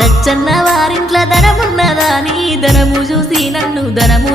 దచ్చన్న వారింట్ల ధనమున్నదాని ధనము చూసి నన్ను ధనము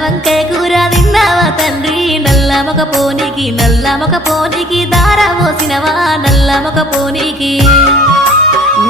వంకాయ కూర తిన్నావా తండ్రి? నల్ల మొక పోనీకి నల్ల మొక పోనీకి దారవోసినవా నల్ల మొక పోనీకి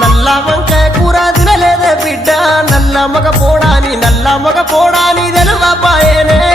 నల్ల వంకాయ కూర తినలేదే బిడ్డ. నల్ల మగ పోడాని నల్ల మగ పోడాని తెలువపాయనే. నల్ల